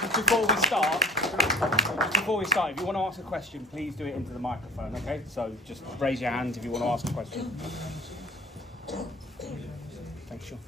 just before we start, just before we start, if you want to ask a question, please do it into the microphone, okay? So just raise your hand if you want to ask a question. Thanks, Sean.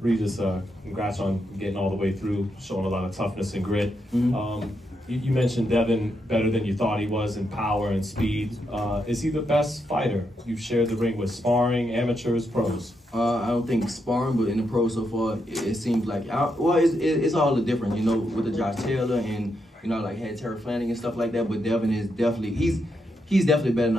Regis, uh, congrats on getting all the way through, showing a lot of toughness and grit. Um, you, you mentioned Devin better than you thought he was in power and speed. Uh, is he the best fighter you've shared the ring with, sparring, amateurs, pros? Uh, I don't think sparring, but in the pro so far, it, it seems like I, well, it's, it, it's all the different, you know, with the Josh Taylor and you know, like had Terry Flanagan and stuff like that. But Devin is definitely he's he's definitely better than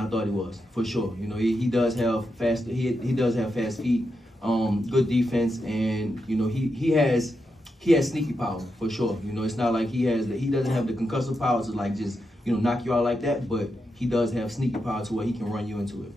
I thought he was for sure. You know, he, he does have fast he he does have fast feet, um, good defense, and you know he he has he has sneaky power for sure. You know, it's not like he has the, he doesn't have the concussive power to like just you know knock you out like that, but he does have sneaky power to where he can run you into it.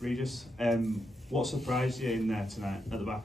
Regis, um, what surprised you in there tonight at the back?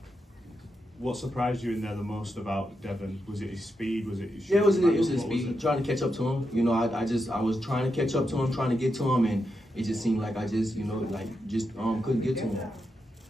What surprised you in there the most about Devin? Was it his speed? Was it his Yeah, it was it was his What was speed. it? Trying to catch up to him. You know, I, I just I was trying to catch up to him, trying to get to him, and it just seemed like I just you know like just um couldn't get to him.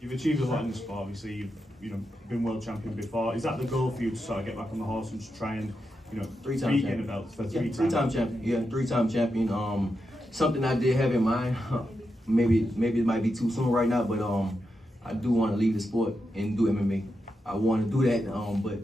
You've achieved a lot in the sport. Obviously, you've you know been world champion before. Is that the goal for you to sort of get back on the horse and to try and you know Three time champion. in the belt for Yeah, three, three time champion. Yeah, three time champion. Um, something I did have in mind. maybe maybe it might be too soon right now, but um, I do want to leave the sport and do MMA. I want to do that. Um, but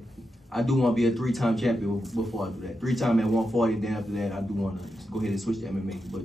I do want to be a three time champion before I do that. Three time at 140. Then after that, I do want to go ahead and switch to MMA. But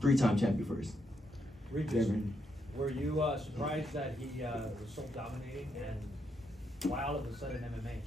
three time champion first. Regis, were you uh, surprised that he uh, was so dominating and why all of a sudden MMA?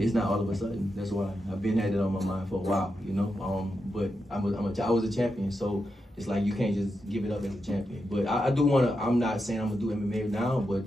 It's not all of a sudden. That's why I've been had it on my mind for a while, you know. Um, but I'm a, I'm a, I was a champion, so it's like you can't just give it up as a champion. But I, I do want to. I'm not saying I'm gonna do MMA now, but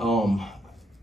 um,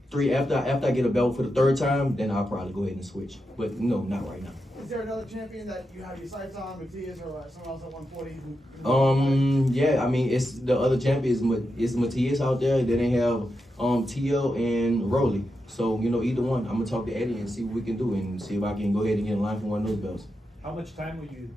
three after after I get a belt for the third time, then I'll probably go ahead and switch. But no, not right now. Is there another champion that you have your sights on, Matias or uh, someone else at 140? Who, who- Um, yeah, I mean it's the other champions. Ma- It's Matias out there. Then they have um Teal and Rolly. So you know either one. I'm gonna talk to Eddie and see what we can do and see if I can go ahead and get in line for one of those belts. How much time will you